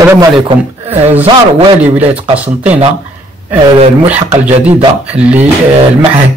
السلام عليكم. زار والي ولاية قسنطينة الملحقة الجديدة للمعهد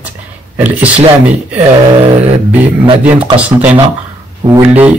الإسلامي بمدينة قسنطينة واللي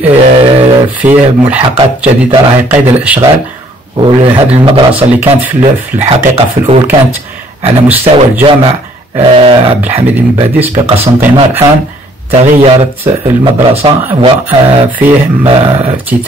فيه ملحقات جديدة راهي قيد الأشغال. وهذه المدرسة اللي كانت في الحقيقة في الأول كانت على مستوى الجامع عبد الحميد بن باديس بقسنطينة. الآن تغيرت المدرسة وفيه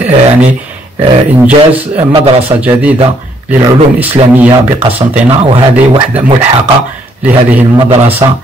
يعني إنجاز مدرسة جديدة للعلوم الإسلامية بقسنطينة وهذه وحدة ملحقة لهذه المدرسة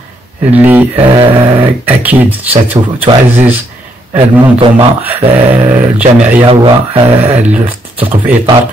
اللي آه، أكيد ستعزز المنظومة آه، الجامعية وتدخل في إطار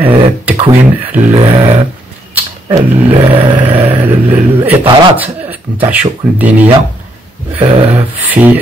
آه، تكوين الإطارات نتاع الشؤون الدينية في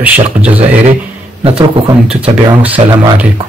الشرق الجزائري. نترككم تتابعون السلام عليكم.